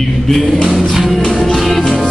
You've been to Jesus.